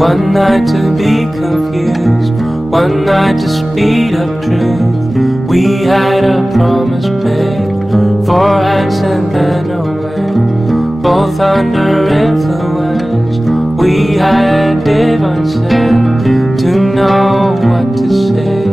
One night to be confused, one night to speed up truth. We had a promise made, for hands and then away. Both under influence, we had divine sense to know what to say.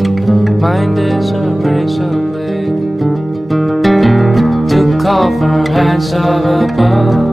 Mind is a razor blade to call for hands of above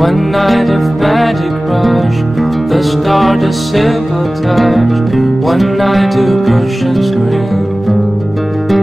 One night of magic rush, the start a simple touch. One night to push and scream,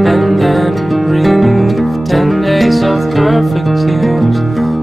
and then relief. Ten days of perfect tunes,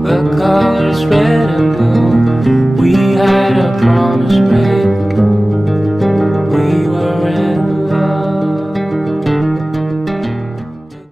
the colors red and blue. We had a promise made.